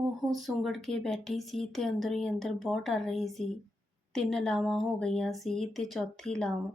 ਉਹ ਸੁੰਗੜ ਕੇ ਬੈਠੀ ਸੀ ਤੇ ਅੰਦਰੋਂ ਹੀ ਅੰਦਰ ਬਹੁਤ ਡਰ ਰਹੀ ਸੀ। ਤਿੰਨ ਲਾਵਾਂ ਹੋ ਗਈਆਂ ਸੀ ਤੇ ਚੌਥੀ ਲਾਵ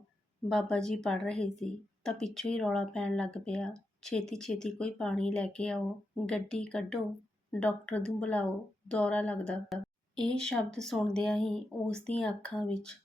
ਬਾਬਾ ਜੀ ਪੜ ਰਹੇ ਸੀ ਤਾਂ ਪਿੱਛੋਂ ਹੀ ਰੌਲਾ ਪੈਣ ਲੱਗ ਪਿਆ। ਛੇਤੀ ਛੇਤੀ ਕੋਈ ਪਾਣੀ ਲੈ ਕੇ ਆਓ, ਗੱਡੀ ਕੱਢੋ, ਡਾਕਟਰ ਨੂੰ ਬੁਲਾਓ, ਦੌਰਾ ਲੱਗਦਾ ਇਹ ਸ਼ਬਦ ਸੁਣਦਿਆਂ ਹੀ ਉਸ ਦੀਆਂ ਅੱਖਾਂ ਵਿੱਚ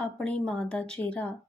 ਆਪਣੀ ਮਾਂ ਦਾ ਚਿਹਰਾ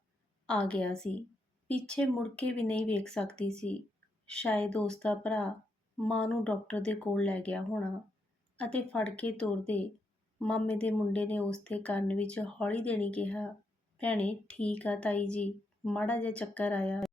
ਆ ਗਿਆ ਸੀ। ਪਿੱਛੇ ਮੁੜ ਕੇ ਵੀ ਨਹੀਂ ਵੇਖ ਸਕਦੀ ਸੀ। ਸ਼ਾਇਦ ਉਸ ਦਾ ਭਰਾ ਮਾਂ ਨੂੰ ਡਾਕਟਰ ਦੇ ਕੋਲ ਲੈ ਗਿਆ ਹੋਣਾ। ਅਤੇ ਫੜ ਕੇ ਤੋਰਦੇ। ਮਾਮੇ ਦੇ ਮੁੰਡੇ ਨੇ ਉਸ ਦੇ ਕੰਨ ਵਿੱਚ ਹੌਲੀ ਦੇਣੀ ਕਿਹਾ, ਭੈਣੇ, ਠੀਕ ਆ ਤਾਈ ਜੀ, ਮਾੜਾ ਜਿਹਾ ਚੱਕਰ ਆਇਆ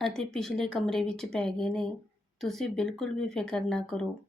ਅਤੇ ਪਿਛਲੇ ਕਮਰੇ ਵਿੱਚ ਪੈ ਗਏ ਨੇ। ਤੁਸੀਂ ਬਿਲਕੁਲ ਵੀ ਫਿਕਰ ਨਾ ਕਰੋ।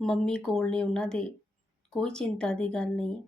ਮੰਮੀ ਕੋਲ ਨੇ ਉਹਨਾਂ ਦੇ। ਕੋਈ ਚਿੰਤਾ ਦੀ ਗੱਲ ਨਹੀਂ।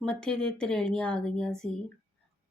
ਮੱਥੇ 'ਤੇ ਤਰੇਲੀਆਂ ਆ ਗਈਆਂ ਸੀ।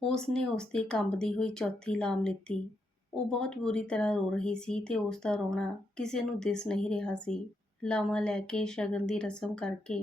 ਉਸ ਨੇ ਉਸ ਦੀ ਕੰਬਦੀ ਹੋਈ ਚੌਥੀ ਲਾਮ ਲਿੱਤੀ। ਉਹ ਬਹੁਤ ਬੁਰੀ ਤਰ੍ਹਾਂ ਰੋ ਰਹੀ ਸੀ ਤੇ ਉਸ ਦਾ ਰੋਣਾ ਕਿਸੇ ਨੂੰ ਦਿਸ ਨਹੀਂ ਰਿਹਾ ਸੀ। ਲਾਵਾਂ ਲੈ ਕੇ ਸ਼ਗਨ ਦੀ ਰਸਮ ਕਰਕੇ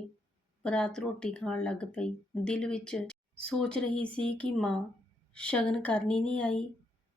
ਬਰਾਤ ਰੋਟੀ ਖਾਣ ਲੱਗ ਪਈ। ਦਿਲ ਵਿੱਚ ਸੋਚ ਰਹੀ ਸੀ ਕਿ ਮਾਂ, ਸ਼ਗਨ ਕਰਨੀ ਨਹੀਂ ਆਈ,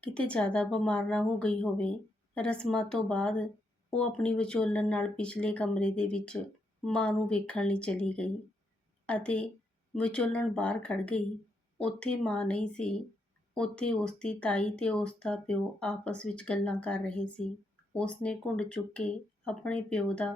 ਕਿਤੇ ਜ਼ਿਆਦਾ ਬਿਮਾਰ ਨਾ ਹੋ ਗਈ ਹੋਵੇ। ਰਸਮਾਂ ਤੋਂ ਬਾਅਦ ਉਹ ਆਪਣੀ ਵਿਚੋਲਣ ਨਾਲ ਪਿਛਲੇ ਕਮਰੇ ਦੇ ਵਿੱਚ ਮਾਂ ਨੂੰ ਵੇਖਣ ਲਈ ਚਲੀ ਗਈ ਅਤੇ ਵਿਚੋਲਣ ਬਾਹਰ ਖੜ ਗਈ। ਉੱਥੇ ਮਾਂ ਨਹੀਂ ਸੀ, ਉੱਥੇ ਉਸ ਦੀ ਤਾਈ ਤੇ ਉਸ ਦਾ ਪਿਓ ਆਪਸ ਵਿੱਚ ਗੱਲਾਂ ਕਰ ਰਹੇ ਸੀ। ਉਸ ਨੇ ਘੁੰਡ ਚੁੱਕ ਕੇ ਆਪਣੇ ਪਿਓ ਦਾ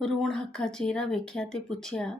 ਰੋਣ ਹੱਖਾ ਚਿਹਰਾ ਵੇਖਿਆ ਤੇ ਪੁੱਛਿਆ,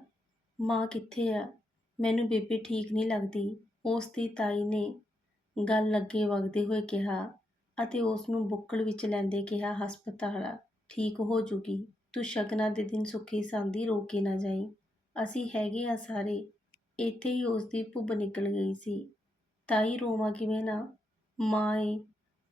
ਮਾਂ ਕਿੱਥੇ ਆ? ਮੈਨੂੰ ਬੇਬੇ ਠੀਕ ਨਹੀਂ ਲੱਗਦੀ। ਉਸ ਦੀ ਤਾਈ ਨੇ ਗੱਲ ਲੱਗੇ ਵਗਦੇ ਹੋਏ ਕਿਹਾ ਅਤੇ ਉਸ ਨੂੰ ਬੁੱਕਲ ਵਿੱਚ ਲੈਂਦੇ ਕਿਹਾ, ਹਸਪਤਾਲ ਆ, ਠੀਕ ਹੋ ਜੂਗੀ। ਤੂੰ ਸ਼ਗਨਾਂ ਦੇ ਦਿਨ ਸੁੱਖੀ ਸਾਂਦੀ ਰੋ ਕੇ ਨਾ ਜਾਈ। ਅਸੀਂ ਹੈਗੇ ਆ ਸਾਰੇ ਇੱਥੇ ਹੀ ਉਸ ਦੀ ਭੁੱਬ ਨਿਕਲ ਗਈ ਸੀ। ਤਾਈ ਰੋਵਾਂ ਕਿਵੇਂ ਨਾ? ਮਾਂ ਏ।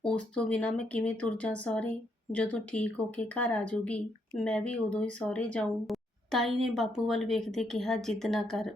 ਉਸ ਤੋਂ ਬਿਨਾਂ ਮੈਂ ਕਿਵੇਂ ਤੁਰ ਜਾਂ ਸਹੁਰੇ ਜਦੋਂ ਠੀਕ ਹੋ ਕੇ ਘਰ ਆ ਜੂਗੀ, ਮੈਂ ਵੀ ਉਦੋਂ ਹੀ ਸਹੁਰੇ ਜਾਊਂ। ਤਾਈ ਨੇ ਬਾਪੂ ਵੱਲ ਵੇਖਦੇ ਕਿਹਾ, ਜਿੱਦ ਨਾ ਕਰ।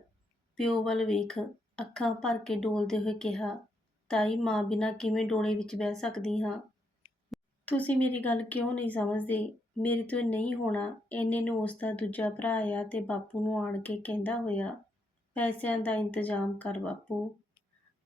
ਪਿਓ ਵੱਲ ਵੇਖ, ਅੱਖਾਂ ਭਰ ਕੇ ਡੋਲਦੇ ਹੋਏ ਕਿਹਾ, ਤਾਈ, ਮਾਂ ਬਿਨਾ ਕਿਵੇਂ ਡੋਲੇ ਵਿੱਚ ਬਹਿ ਸਕਦੀ ਹਾਂ? ਤੁਸੀਂ ਮੇਰੀ ਗੱਲ ਕਿਉਂ ਨਹੀਂ ਸਮਝਦੇ? ਮੇਰੇ ਤੋਂ ਨਹੀਂ ਹੋਣਾ। ਇੰਨੇ ਨੂੰ ਉਸ ਦਾ ਦੂਜਾ ਭਰਾ ਆਇਆ ਤੇ ਬਾਪੂ ਨੂੰ ਆਣ ਕੇ ਕਹਿੰਦਾ ਹੋਇਆ, ਪੈਸਿਆਂ ਦਾ ਇੰਤਜ਼ਾਮ ਕਰ ਬਾਪੂ।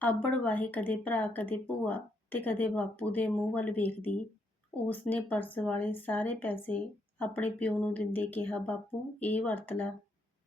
ਆਬੜ ਵਾਹੇ ਕਦੇ ਭਰਾ, ਕਦੇ ਭੂਆ ਤੇ ਕਦੇ ਬਾਪੂ ਦੇ ਮੂੰਹ ਵੱਲ ਵੇਖਦੀ। ਉਸ ਨੇ ਪਰਸ ਵਾਲੇ ਸਾਰੇ ਪੈਸੇ ਆਪਣੇ ਪਿਓ ਨੂੰ ਦਿੰਦੇ ਕਿਹਾ, ਬਾਪੂ, ਇਹ ਵਰਤ ਲੈ।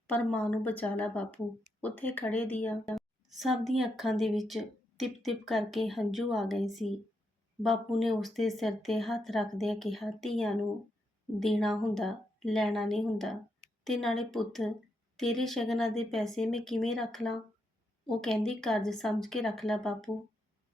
ਪਰ ਮਾਂ ਨੂੰ ਬਚਾ ਲੈ ਬਾਪੂ। ਉੱਥੇ ਖੜੇ ਦੀਆਂ ਸਭ ਦੀਆਂ ਅੱਖਾਂ ਦੇ ਵਿੱਚ ਤਿਪ ਤਿਪ ਕਰਕੇ ਹੰਝੂ ਆ ਗਏ ਸੀ। ਬਾਪੂ ਨੇ ਉਸ ਦੇ ਸਿਰ ਤੇ ਹੱਥ ਰੱਖਦਿਆਂ ਕਿਹਾ, ਧੀਆਂ ਨੂੰ ਦੇਣਾ ਹੁੰਦਾ, ਲੈਣਾ ਨਹੀਂ ਹੁੰਦਾ। ਤੇ ਨਾਲੇ ਪੁੱਤ, ਤੇਰੇ ਸ਼ਗਨਾਂ ਦੇ ਪੈਸੇ ਮੈਂ ਕਿਵੇਂ ਰੱਖ ਲਾਂ? ਉਹ ਕਹਿੰਦੀ, ਕਰਜ਼ ਸਮਝ ਕੇ ਰੱਖ ਲੈ ਬਾਪੂ।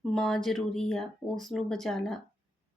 ਮਾਂ ਜ਼ਰੂਰੀ ਆ ਉਸ ਨੂੰ ਬਚਾ ਲਾ।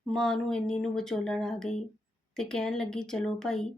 ਮਾਂ ਨੂੰ ਇੰਨੀ ਨੂੰ ਵਿਚੋਲਣ ਆ ਗਈ ਤੇ ਕਹਿਣ ਲੱਗੀ, ਚਲੋ ਭਾਈ,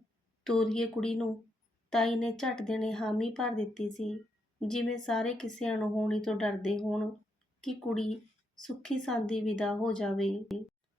ਤੋਰੀਏ ਕੁੜੀ ਨੂੰ। ਤਾਈ ਨੇ ਝਟ ਦੇਣੇ ਹਾਮੀ ਭਰ ਦਿੱਤੀ ਸੀ। ਜਿਵੇਂ ਸਾਰੇ ਕਿਸੇ ਅਣਹੋਣੀ ਤੋਂ ਡਰਦੇ ਹੋਣ ਕਿ ਕੁੜੀ ਸੁੱਖੀ ਸਾਂਦੀ ਵਿਦਾ ਹੋ ਜਾਵੇ।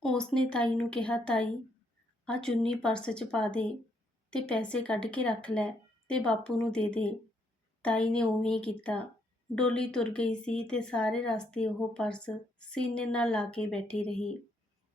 ਉਸ ਨੇ ਤਾਈ ਨੂੰ ਕਿਹਾ, ਤਾਈ ਆ ਚੁੰਨੀ ਪਰਸ 'ਚ ਪਾ ਦੇ ਤੇ ਪੈਸੇ ਕੱਢ ਕੇ ਰੱਖ ਲੈ ਤੇ ਬਾਪੂ ਨੂੰ ਦੇ ਦੇ। ਤਾਈ ਨੇ ਉਵੇਂ ਹੀ ਕੀਤਾ। ਡੋਲੀ ਤੁਰ ਗਈ ਸੀ ਤੇ ਸਾਰੇ ਰਸਤੇ ਉਹ ਪਰਸ ਸੀਨੇ ਨਾਲ ਲਾ ਕੇ ਬੈਠੀ ਰਹੀ।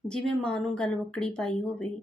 ਜਿਵੇਂ ਮਾਂ ਨੂੰ ਗਲਵੱਕੜੀ ਪਾਈ ਹੋਵੇ।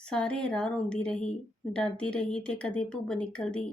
ਸਾਰੇ ਰਾਹ ਰੋਂਦੀ ਰਹੀ, ਡਰਦੀ ਰਹੀ ਤੇ ਕਦੇ ਭੁੱਬ ਨਿਕਲਦੀ,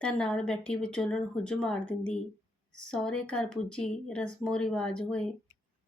ਤਾਂ ਨਾਲ ਬੈਠੀ ਵਿਚੋਲਣ ਹੁੱਜ ਮਾਰ ਦਿੰਦੀ। ਸਹੁਰੇ ਘਰ ਪੁੱਜੀ, ਰਸਮੋ ਰਿਵਾਜ ਹੋਏ,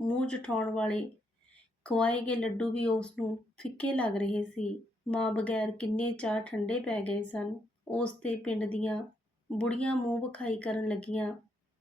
ਮੂੰਹ ਜਠਾਉਣ ਵਾਲੇ ਖਵਾਏ ਗਏ ਲੱਡੂ ਵੀ ਉਸ ਨੂੰ ਫਿੱਕੇ ਲੱਗ ਰਹੇ ਸੀ। ਮਾਂ ਬਗੈਰ ਕਿੰਨੇ ਚਾਹ ਠੰਡੇ ਪੈ ਗਏ ਸਨ। ਉਸ ਦੇ ਪਿੰਡ ਦੀਆਂ ਬੁੜੀਆਂ ਮੂੰਹ ਵਿਖਾਈ ਕਰਨ ਲੱਗੀਆਂ,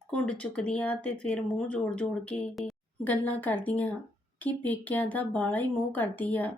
ਘੁੰਡ ਚੁੱਕਦੀਆਂ ਤੇ ਫਿਰ ਮੂੰਹ ਜੋੜ ਜੋੜ ਕੇ ਗੱਲਾਂ ਕਰਦੀਆਂ। ਕਿ ਪੇਕਿਆਂ ਦਾ ਬਾਲਾ ਹੀ ਮੋਹ ਕਰਦੀ ਆ।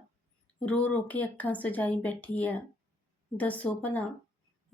ਰੋ ਰੋ ਕੇ ਅੱਖਾਂ ਸਜਾਈ ਬੈਠੀ ਆ। ਦੱਸੋ ਭਲਾ,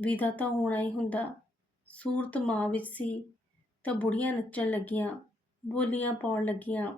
ਵਿਦਾ ਤਾਂ ਹੋਣਾ ਹੀ ਹੁੰਦਾ। ਸੂਰਤ ਮਾਂ ਵਿੱਚ ਸੀ, ਤਾਂ ਬੁੜੀਆਂ ਨੱਚਣ ਲੱਗੀਆਂ, ਬੋਲੀਆਂ ਪਾਉਣ ਲੱਗੀਆਂ।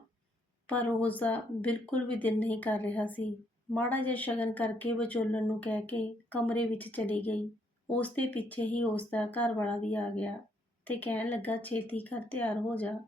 ਪਰ ਉਸ ਦਾ ਬਿਲਕੁਲ ਵੀ ਦਿਲ ਨਹੀਂ ਕਰ ਰਿਹਾ ਸੀ। ਮਾੜਾ ਜਿਹਾ ਸ਼ਗਨ ਕਰਕੇ ਵਿਚੋਲਣ ਨੂੰ ਕਹਿ ਕੇ ਕਮਰੇ ਵਿੱਚ ਚਲੀ ਗਈ। ਉਸ ਦੇ ਪਿੱਛੇ ਹੀ ਉਸ ਦਾ ਘਰ ਵਾਲਾ ਵੀ ਆ ਗਿਆ ਤੇ ਕਹਿਣ ਲੱਗਾ, ਛੇਤੀ ਘਰ ਤਿਆਰ ਹੋ ਜਾ।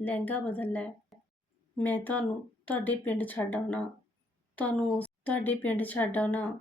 ਲਹਿੰਗਾ ਬਦਲ ਲੈ। ਮੈਂ ਤੁਹਾਨੂੰ, ਤੁਹਾਡੇ ਪਿੰਡ ਛੱਡ ਆਉਣਾ। ਤੁਹਾਨੂੰ ਉਸ, ਤੁਹਾਡੇ ਪਿੰਡ ਛੱਡ ਆਉਣਾ।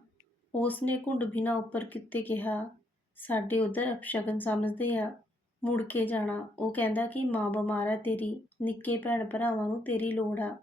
ਉਸ ਨੇ ਘੁੰਡ ਬਿਨਾ ਉੱਪਰ ਕਿਤੇ ਕਿਹਾ, ਸਾਡੇ ਉਧਰ ਅਪਸ਼ਗਨ ਸਮਝਦੇ ਆ, ਮੁੜ ਕੇ ਜਾਣਾ। ਉਹ ਕਹਿੰਦਾ ਕਿ ਮਾਂ ਬਿਮਾਰ ਹੈ ਤੇਰੀ, ਨਿੱਕੇ ਭੈਣ ਭਰਾਵਾਂ ਨੂੰ ਤੇਰੀ ਲੋੜ ਆ।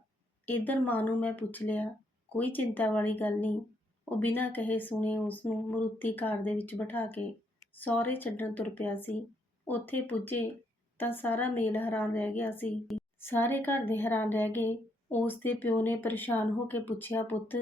ਇਧਰ ਮਾਂ ਨੂੰ ਮੈਂ ਪੁੱਛ ਲਿਆ, ਕੋਈ ਚਿੰਤਾ ਵਾਲੀ ਗੱਲ ਨਹੀਂ? ਉਹ ਬਿਨਾਂ ਕਹੇ ਸੁਣੇ ਉਸ ਨੂੰ ਮਰੂਤੀ ਕਾਰ ਦੇ ਵਿੱਚ ਬਿਠਾ ਕੇ ਸਹੁਰੇ ਛੱਡਣ ਤੁਰ ਪਿਆ ਸੀ। ਉੱਥੇ ਪੁੱਜੇ ਤਾਂ ਸਾਰਾ ਮੇਲ ਹੈਰਾਨ ਰਹਿ ਗਿਆ ਸੀ। ਸਾਰੇ ਘਰ ਦੇ ਹੈਰਾਨ ਰਹਿ ਗਏ। ਉਸ ਦੇ ਪਿਓ ਨੇ ਪਰੇਸ਼ਾਨ ਹੋ ਕੇ ਪੁੱਛਿਆ, ਪੁੱਤ,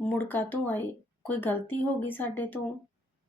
ਮੁੜ ਕਾਹਤੋਂ ਆਏ? ਕੋਈ ਗਲਤੀ ਹੋ ਗਈ ਸਾਡੇ ਤੋਂ?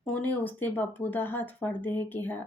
ਉਹਨੇ ਉਸਦੇ ਬਾਪੂ ਦਾ ਹੱਥ ਫੜਦੇ ਹੋਏ ਕਿਹਾ,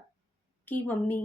ਕਿ ਮੰਮੀ,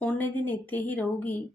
ਉਹਨੇ ਦਿਨ ਇੱਥੇ ਹੀ ਰਹੂਗੀ।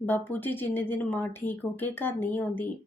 ਬਾਪੂ ਜੀ, ਜਿੰਨੇ ਦਿਨ ਮਾਂ ਠੀਕ ਹੋ ਕੇ ਘਰ ਨਹੀਂ ਆਉਂਦੀ,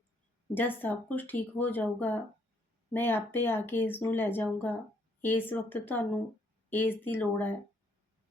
ਜਦ ਸਭ ਕੁਝ ਠੀਕ ਹੋ ਜਾਊਗਾ, ਮੈਂ ਆਪੇ ਆ ਕੇ ਇਸ ਨੂੰ ਲੈ ਜਾਊਂਗਾ। ਇਸ ਵਕਤ ਤੁਹਾਨੂੰ ਇਸ ਦੀ ਲੋੜ ਹੈ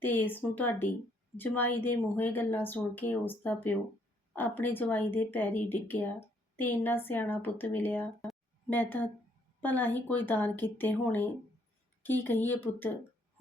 ਤੇ ਇਸ ਨੂੰ ਤੁਹਾਡੀ ਜਮਾਈ ਦੇ ਮੂੰਹੋਂ ਗੱਲਾਂ ਸੁਣ ਕੇ ਉਸ ਦਾ ਪਿਓ ਆਪਣੇ ਜਵਾਈ ਦੇ ਪੈਰੀ ਡਿੱਗਿਆ ਤੇ ਇੰਨਾ ਸਿਆਣਾ ਪੁੱਤ ਮਿਲਿਆ। ਮੈਂ ਤਾਂ ਭਲਾ ਹੀ ਕੋਈ ਦਾਨ ਕੀਤੇ ਹੋਣੇ। ਕੀ ਕਹੀਏ ਪੁੱਤ?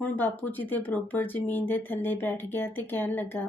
ਹੁਣ ਬਾਪੂ ਜੀ ਦੇ ਬਰੋਬਰ ਜ਼ਮੀਨ ਦੇ ਥੱਲੇ ਬੈਠ ਗਿਆ ਤੇ ਕਹਿਣ ਲੱਗਾ,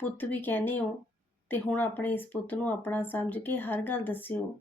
ਪੁੱਤ ਵੀ ਕਹਿੰਦੇ ਹੋ ਤੇ ਹੁਣ ਆਪਣੇ ਇਸ ਪੁੱਤ ਨੂੰ ਆਪਣਾ ਸਮਝ ਕੇ ਹਰ ਗੱਲ ਦੱਸਿਓ।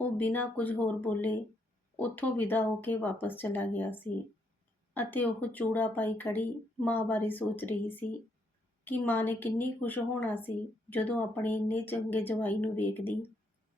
ਉਹ ਬਿਨਾਂ ਕੁਝ ਹੋਰ ਬੋਲੇ ਉੱਥੋਂ ਵਿਦਾ ਹੋ ਕੇ ਵਾਪਸ ਚਲਾ ਗਿਆ ਸੀ ਅਤੇ ਉਹ ਚੂੜਾ ਪਾਈ ਖੜੀ ਮਾਂ ਬਾਰੇ ਸੋਚ ਰਹੀ ਸੀ। ਕਿ ਮਾਂ ਨੇ ਕਿੰਨੀ ਖੁਸ਼ ਹੋਣਾ ਸੀ ਜਦੋਂ ਆਪਣੇ ਇੰਨੇ ਚੰਗੇ ਜਵਾਈ ਨੂੰ ਵੇਖਦੀ।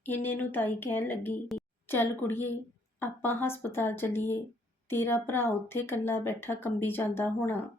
ਇੰਨੇ ਨੂੰ ਤਾਈ ਕਹਿਣ ਲੱਗੀ, ਚੱਲ ਕੁੜੀਏ, ਆਪਾਂ ਹਸਪਤਾਲ ਚੱਲੀਏ। ਤੇਰਾ ਭਰਾ ਉੱਥੇ ਇਕੱਲਾ ਬੈਠਾ ਕੰਬੀ ਜਾਂਦਾ ਹੋਣਾ।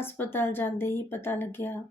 ਹਸਪਤਾਲ ਜਾਂਦੇ ਹੀ ਪਤਾ ਲੱਗਿਆ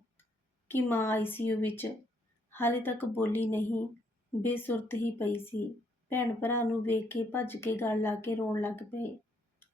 ਕਿ ਮਾਂ ਆਈਸੀਯੂ ਵਿੱਚ। ਹਾਲੇ ਤੱਕ ਬੋਲੀ ਨਹੀਂ, ਬੇਸੁਰਤ ਹੀ ਪਈ ਸੀ। ਭੈਣ ਭਰਾ ਨੂੰ ਵੇਖ ਕੇ ਭੱਜ ਕੇ ਗਲ ਲਾ ਕੇ ਰੋਣ ਲੱਗ ਪਏ।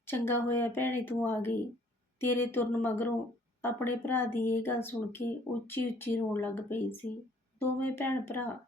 ਚੰਗਾ ਹੋਇਆ ਭੈਣੇ, ਤੂੰ ਆ ਗਈ। ਤੇਰੇ ਤੁਰਨ ਮਗਰੋਂ ਆਪਣੇ ਭਰਾ ਦੀ ਇਹ ਗੱਲ ਸੁਣ ਕੇ ਉੱਚੀ ਉੱਚੀ ਰੋਣ ਲੱਗ ਪਈ ਸੀ। ਦੋਵੇਂ ਭੈਣ ਭਰਾ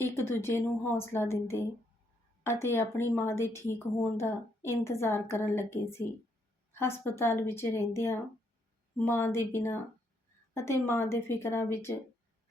ਇੱਕ ਦੂਜੇ ਨੂੰ ਹੌਸਲਾ ਦਿੰਦੇ ਅਤੇ ਆਪਣੀ ਮਾਂ ਦੇ ਠੀਕ ਹੋਣ ਦਾ ਇੰਤਜ਼ਾਰ ਕਰਨ ਲੱਗੇ ਸੀ। ਹਸਪਤਾਲ ਵਿੱਚ ਰਹਿੰਦਿਆਂ ਮਾਂ ਦੇ ਬਿਨਾਂ ਅਤੇ ਮਾਂ ਦੇ ਫਿਕਰਾਂ ਵਿੱਚ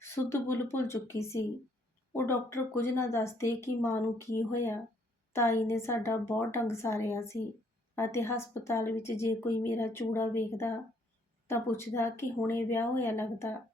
ਸੁੱਧ ਬੁੱਲ ਭੁੱਲ ਚੁੱਕੀ ਸੀ। ਉਹ ਡਾਕਟਰ ਕੁਝ ਨਾ ਦੱਸਦੇ ਕਿ ਮਾਂ ਨੂੰ ਕੀ ਹੋਇਆ, ਤਾਈ ਨੇ ਸਾਡਾ ਬਹੁਤ ਡੰਗ ਸਾਰਿਆ ਸੀ ਅਤੇ ਹਸਪਤਾਲ ਵਿੱਚ ਜੇ ਕੋਈ ਮੇਰਾ ਚੂੜਾ ਵੇਖਦਾ ਤਾਂ ਪੁੱਛਦਾ ਕਿ ਹੁਣੇ ਵਿਆਹ ਹੋਇਆ ਲੱਗਦਾ,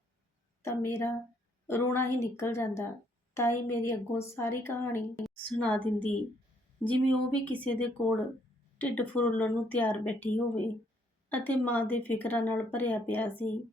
ਤਾਂ ਮੇਰਾ ਰੋਣਾ ਹੀ ਨਿਕਲ ਜਾਂਦਾ ਤਾਈ ਮੇਰੀ ਅੱਗੋਂ ਸਾਰੀ ਕਹਾਣੀ ਸੁਣਾ ਦਿੰਦੀ। ਜਿਵੇਂ ਉਹ ਵੀ ਕਿਸੇ ਦੇ ਕੋਲ ਢਿੱਡ ਫਰੋਲਣ ਨੂੰ ਤਿਆਰ ਬੈਠੀ ਹੋਵੇ ਅਤੇ ਮਾਂ ਦੇ ਫਿਕਰਾਂ ਨਾਲ ਭਰਿਆ ਪਿਆ ਸੀ।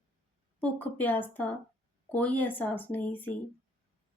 ਭੁੱਖ ਪਿਆਸ ਦਾ ਕੋਈ ਅਹਿਸਾਸ ਨਹੀਂ ਸੀ।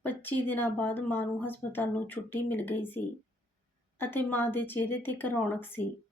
25 ਦਿਨਾਂ ਬਾਅਦ ਮਾਂ ਨੂੰ ਹਸਪਤਾਲ ਨੂੰ ਛੁੱਟੀ ਮਿਲ ਗਈ ਸੀ ਅਤੇ ਮਾਂ ਦੇ ਚਿਹਰੇ ਤੇ ਇੱਕ ਰੌਣਕ ਸੀ।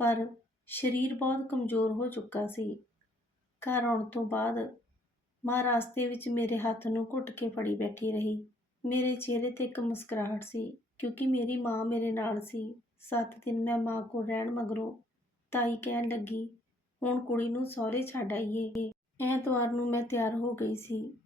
ਪਰ ਸਰੀਰ ਬਹੁਤ ਕਮਜ਼ੋਰ ਹੋ ਚੁੱਕਾ ਸੀ। ਘਰ ਆਉਣ ਤੋਂ ਬਾਅਦ ਮਾਂ ਰਾਸਤੇ ਵਿੱਚ ਮੇਰੇ ਹੱਥ ਨੂੰ ਘੁੱਟ ਕੇ ਫੜੀ ਬੈਠੀ ਰਹੀ। ਮੇਰੇ ਚਿਹਰੇ ਤੇ ਇੱਕ ਮੁਸਕਰਾਹਟ ਸੀ, ਕਿਉਂਕਿ ਮੇਰੀ ਮਾਂ ਮੇਰੇ ਨਾਲ ਸੀ। ਸੱਤ ਦਿਨ ਮੈਂ ਮਾਂ ਕੋਲ ਰਹਿਣ ਮਗਰੋਂ ਤਾਈ ਕਹਿਣ ਲੱਗੀ, ਹੁਣ ਕੁੜੀ ਨੂੰ ਸਹੁਰੇ ਛੱਡ ਆਈਏ। ਐਤਵਾਰ ਨੂੰ ਮੈਂ ਤਿਆਰ ਹੋ ਗਈ ਸੀ।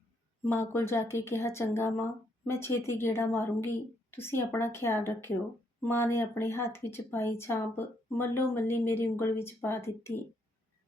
ਮਾਂ ਕੋਲ ਜਾ ਕੇ ਕਿਹਾ, ਚੰਗਾ ਮਾਂ, ਮੈਂ ਛੇਤੀ ਗੇੜਾ ਮਾਰੂੰਗੀ। ਤੁਸੀਂ ਆਪਣਾ ਖਿਆਲ ਰੱਖਿਓ। ਮਾਂ ਨੇ ਆਪਣੇ ਹੱਥ ਵਿੱਚ ਪਾਈ ਛਾਂਪ ਮੱਲੋ ਮੱਲੀ ਮੇਰੀ ਉਂਗਲ ਵਿੱਚ ਪਾ ਦਿੱਤੀ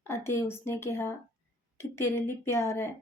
ਅਤੇ ਉਸਨੇ ਕਿਹਾ ਕਿ ਤੇਰੇ ਲਈ ਪਿਆਰ ਹੈ,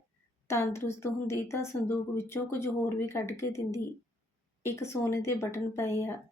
ਤੰਦਰੁਸਤ ਹੁੰਦੀ ਤਾਂ ਸੰਦੂਕ ਵਿੱਚੋਂ ਕੁਝ ਹੋਰ ਵੀ ਕੱਢ ਕੇ ਦਿੰਦੀ। ਇੱਕ ਸੋਨੇ ਦੇ ਬਟਨ ਪਏ ਆ,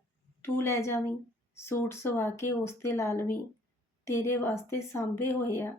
ਤੂੰ ਲੈ ਜਾਵੀਂ, ਸੂਟ ਸਵਾ ਕੇ ਉਸ ਤੇ ਲਾ ਲਵੀਂ। ਤੇਰੇ ਵਾਸਤੇ ਸਾਂਭੇ ਹੋਏ ਆ।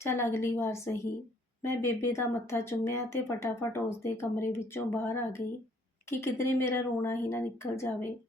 ਚੱਲ ਅਗਲੀ ਵਾਰ ਸਹੀ। ਮੈਂ ਬੇਬੇ ਦਾ ਮੱਥਾ ਚੁੰਮਿਆ ਤੇ ਫਟਾਫਟ ਉਸ ਦੇ ਕਮਰੇ ਵਿੱਚੋਂ ਬਾਹਰ ਆ ਗਈ ਕਿ ਕਿਧਰੇ ਮੇਰਾ ਰੋਣਾ ਹੀ ਨਾ ਨਿਕਲ ਜਾਵੇ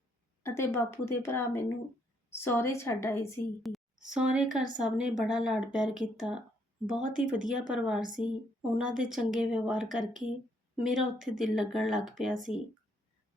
ਅਤੇ ਬਾਪੂ ਦੇ ਭਰਾ ਮੈਨੂੰ ਸਹੁਰੇ ਛੱਡ ਆਏ ਸੀ। ਸਹੁਰੇ ਘਰ ਸਭ ਨੇ ਬੜਾ ਲਾਡ ਪਿਆਰ ਕੀਤਾ। ਬਹੁਤ ਹੀ ਵਧੀਆ ਪਰਿਵਾਰ ਸੀ। ਉਹਨਾਂ ਦੇ ਚੰਗੇ ਵਿਵਹਾਰ ਕਰਕੇ ਮੇਰਾ ਉੱਥੇ ਦਿਲ ਲੱਗਣ ਲੱਗ ਪਿਆ ਸੀ।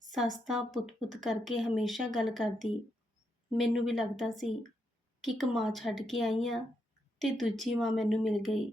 ਸੱਸ ਤਾਂ ਪੁੱਤ-ਪੁੱਤ ਕਰਕੇ ਹਮੇਸ਼ਾ ਗੱਲ ਕਰਦੀ। ਮੈਨੂੰ ਵੀ ਲੱਗਦਾ ਸੀ ਕਿ ਇੱਕ ਮਾਂ ਛੱਡ ਕੇ ਆਈ ਹਾਂ ਤੇ ਦੂਜੀ ਮਾਂ ਮੈਨੂੰ ਮਿਲ ਗਈ।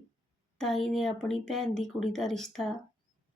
ਤਾਈ ਨੇ ਆਪਣੀ ਭੈਣ ਦੀ ਕੁੜੀ ਦਾ ਰਿਸ਼ਤਾ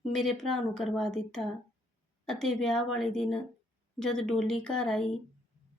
ਮੇਰੇ ਭਰਾ ਨੂੰ ਕਰਵਾ ਦਿੱਤਾ ਅਤੇ ਵਿਆਹ ਵਾਲੇ ਦਿਨ ਜਦ ਡੋਲੀ ਘਰ ਆਈ,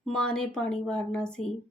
ਮਾਂ ਨੇ ਪਾਣੀ ਵਾਰਨਾ ਸੀ।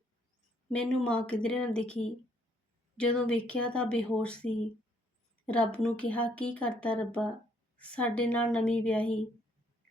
ਮੈਨੂੰ ਮਾਂ ਕਿਧਰੇ ਨਾ ਦਿਖੀ। ਜਦੋਂ ਵੇਖਿਆ ਤਾਂ ਬੇਹੋਸ਼ ਸੀ। ਰੱਬ ਨੂੰ ਕਿਹਾ, ਕੀ ਕਰਤਾ ਰੱਬਾ? ਸਾਡੇ ਨਾਲ ਨਵੀਂ ਵਿਆਹੀ।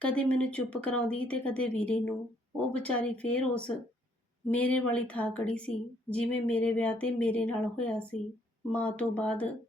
ਕਦੇ ਮੈਨੂੰ ਚੁੱਪ ਕਰਾਉਂਦੀ ਤੇ ਕਦੇ ਵੀਰੇ ਨੂੰ। ਉਹ ਵਿਚਾਰੀ ਫੇਰ ਉਸ ਮੇਰੇ ਵਾਲੀ ਥਾਂ ਕੜੀ ਸੀ, ਜਿਵੇਂ ਮੇਰੇ ਵਿਆਹ ਤੇ ਮੇਰੇ ਨਾਲ ਹੋਇਆ ਸੀ। ਮਾਂ ਤੋਂ ਬਾਅਦ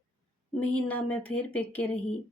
ਮਹੀਨਾ ਮੈਂ ਫੇਰ ਪੇਕੇ ਰਹੀ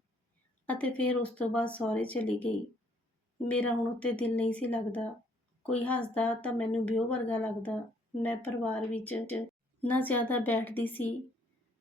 ਅਤੇ ਫਿਰ ਉਸ ਤੋਂ ਬਾਅਦ ਸਹੁਰੇ ਚਲੀ ਗਈ। ਮੇਰਾ ਹੁਣ ਉੱਤੇ ਦਿਲ ਨਹੀਂ ਸੀ ਲੱਗਦਾ। ਕੋਈ ਹੱਸਦਾ ਤਾਂ ਮੈਨੂੰ ਵਿਉ ਵਰਗਾ ਲੱਗਦਾ। ਮੈਂ ਪਰਿਵਾਰ ਵਿੱਚ ਨਾ ਜ਼ਿਆਦਾ ਬੈਠਦੀ ਸੀ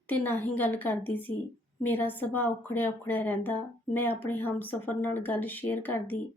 ਤੇ ਨਾ ਹੀ ਗੱਲ ਕਰਦੀ ਸੀ। ਮੇਰਾ ਸੁਭਾਅ ਉਖੜਿਆ ਉਖੜਿਆ ਰਹਿੰਦਾ। ਮੈਂ ਆਪਣੇ ਹਮਸਫਰ ਨਾਲ ਗੱਲ ਸ਼ੇਅਰ ਕਰਦੀ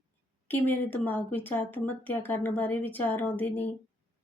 ਕਿ ਮੇਰੇ ਦਿਮਾਗ ਵਿੱਚ ਆਤਮ ਹੱਤਿਆ ਕਰਨ ਬਾਰੇ ਵਿਚਾਰ ਆਉਂਦੇ ਨੇ।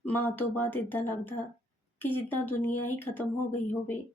ਮਾਂ ਤੋਂ ਬਾਅਦ ਇਦਾਂ ਲੱਗਦਾ ਕਿ ਜਿੱਦਾਂ ਦੁਨੀਆ ਹੀ ਖਤਮ ਹੋ ਗਈ ਹੋਵੇ।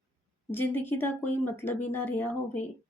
ਜ਼ਿੰਦਗੀ ਦਾ ਕੋਈ ਮਤਲਬ ਹੀ ਨਾ ਰਿਹਾ ਹੋਵੇ,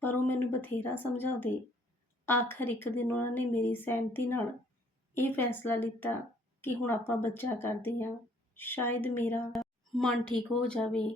ਪਰ ਉਹ ਮੈਨੂੰ ਬਥੇਰਾ ਸਮਝਾਉਂਦੇ। ਆਖਰ ਇੱਕ ਦਿਨ ਉਹਨਾਂ ਨੇ ਮੇਰੀ ਸਹਿਮਤੀ ਨਾਲ ਇਹ ਫੈਸਲਾ ਲਿੱਤਾ ਕਿ ਹੁਣ ਆਪਾਂ ਬੱਚਾ ਕਰਦੇ ਹਾਂ। ਸ਼ਾਇਦ ਮੇਰਾ ਮਨ ਠੀਕ ਹੋ ਜਾਵੇ।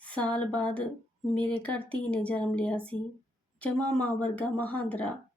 ਸਾਲ ਬਾਅਦ ਮੇਰੇ ਘਰ ਧੀ ਨੇ ਜਨਮ ਲਿਆ ਸੀ। ਜਮਾ ਮਾਂ ਵਰਗਾ ਮਹਾਂਦਰਾ।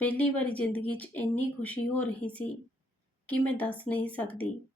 ਪਹਿਲੀ ਵਾਰੀ ਜ਼ਿੰਦਗੀ 'ਚ ਇੰਨੀ ਖੁਸ਼ੀ ਹੋ ਰਹੀ ਸੀ ਕਿ ਮੈਂ ਦੱਸ ਨਹੀਂ ਸਕਦੀ।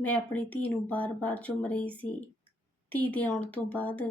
ਮੈਂ ਆਪਣੀ ਧੀ ਨੂੰ ਬਾਰ-ਬਾਰ ਚੁੰਮ ਰਹੀ ਸੀ। ਧੀ ਦੇ ਆਉਣ ਤੋਂ ਬਾਅਦ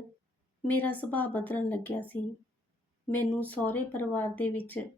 ਮੇਰਾ ਸੁਭਾਅ ਬਦਲਣ ਲੱਗਿਆ ਸੀ। ਮੈਨੂੰ ਸਹੁਰੇ ਪਰਿਵਾਰ ਦੇ ਵਿੱਚ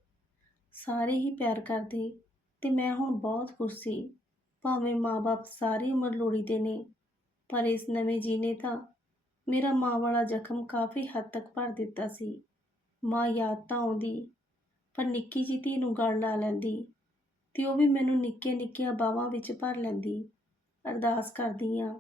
ਸਾਰੇ ਹੀ ਪਿਆਰ ਕਰਦੇ ਤੇ ਮੈਂ ਹੁਣ ਬਹੁਤ ਖੁਸ਼ ਸੀ। ਭਾਵੇਂ ਮਾਂ-ਬਾਪ ਸਾਰੀ ਉਮਰ ਲੋੜੀਂਦੇ ਨੇ ਪਰ ਇਸ ਨਵੇਂ ਜੀ ਨੇ ਤਾਂ ਮੇਰਾ ਮਾਂ ਵਾਲਾ ਜ਼ਖਮ ਕਾਫੀ ਹੱਦ ਤੱਕ ਭਰ ਦਿੱਤਾ ਸੀ। ਮਾਂ ਯਾਦ ਤਾਂ ਆਉਂਦੀ, ਪਰ ਨਿੱਕੀ ਜਿਹੀ ਧੀ ਨੂੰ ਗਲ ਲਾ ਲੈਂਦੀ ਤੇ ਉਹ ਵੀ ਮੈਨੂੰ ਨਿੱਕੀਆਂ ਨਿੱਕੀਆਂ ਬਾਹਾਂ ਵਿੱਚ ਭਰ ਲੈਂਦੀ। ਅਰਦਾਸ ਕਰਦੀ ਆ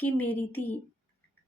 ਕਿ ਮੇਰੀ ਧੀ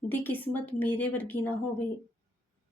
ਦੀ ਕਿਸਮਤ ਮੇਰੇ ਵਰਗੀ ਨਾ ਹੋਵੇ।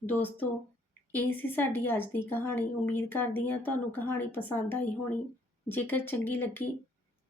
ਦੋਸਤੋ, ਇਹ ਸੀ ਸਾਡੀ ਅੱਜ ਦੀ ਕਹਾਣੀ। ਉਮੀਦ ਕਰਦੀ ਹਾਂ ਤੁਹਾਨੂੰ ਕਹਾਣੀ ਪਸੰਦ ਆਈ ਹੋਣੀ। ਜੇਕਰ ਚੰਗੀ ਲੱਗੀ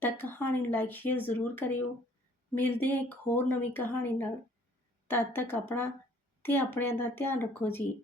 ਤਾਂ ਕਹਾਣੀ ਨੂੰ ਲਾਈਕ ਸ਼ੇਅਰ ਜ਼ਰੂਰ ਕਰਿਓ। ਮਿਲਦੇ ਹਾਂ ਇੱਕ ਹੋਰ ਨਵੀਂ ਕਹਾਣੀ ਨਾਲ। ਤਦ ਤੱਕ ਆਪਣਾ ਤੇ ਆਪਣਿਆਂ ਦਾ ਧਿਆਨ ਰੱਖੋ ਜੀ।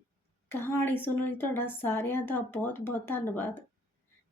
ਕਹਾਣੀ ਸੁਣਨ ਲਈ ਤੁਹਾਡਾ ਸਾਰਿਆਂ ਦਾ ਬਹੁਤ ਬਹੁਤ ਧੰਨਵਾਦ।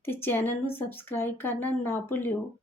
ਤੇ ਚੈਨਲ ਨੂੰ ਸਬਸਕ੍ਰਾਈਬ ਕਰਨਾ ਨਾ ਭੁੱਲਿਓ।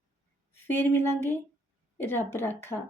ਫਿਰ ਮਿਲਾਂਗੇ। ਰੱਬ ਰਾਖਾ।